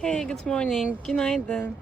Hey, good morning. Günaydın.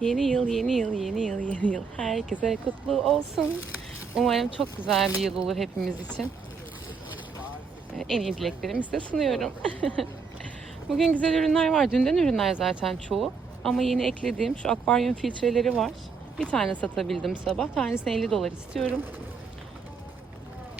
Yeni yıl, yeni yıl, yeni yıl, yeni yıl. Herkese kutlu olsun. Umarım çok güzel bir yıl olur hepimiz için. Ee, En iyi dileklerimi size sunuyorum. Bugün güzel ürünler var. Dünden ürünler zaten çoğu. Ama yeni eklediğim şu akvaryum filtreleri var. Bir tane satabildim sabah. Tanesine 50 dolar istiyorum.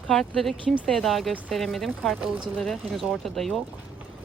Kartları kimseye daha gösteremedim. Kart alıcıları henüz ortada yok.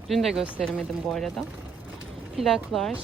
Dün de gösteremedim bu arada. Plaklar.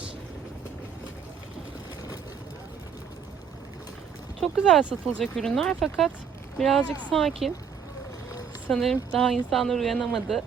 Çok güzel satılacak ürünler fakat birazcık sakin. Sanırım daha insanlar uyanamadı.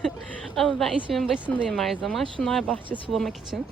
Ama ben işimin başındayım her zaman. Şunlar bahçe sulamak için.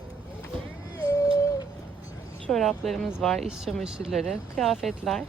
Çoraplarımız var, iş çamaşırları, kıyafetler.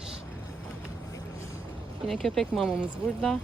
Yine köpek mamamız burada.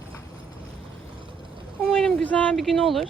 Umarım güzel bir gün olur.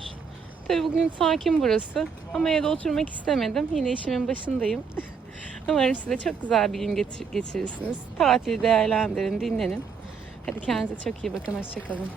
Tabii bugün sakin burası. Ama evde oturmak istemedim. Yine işimin başındayım. Umarım size çok güzel bir gün geçir- geçirirsiniz. Tatili değerlendirin, dinlenin. Hadi kendinize çok iyi bakın. Hoşçakalın.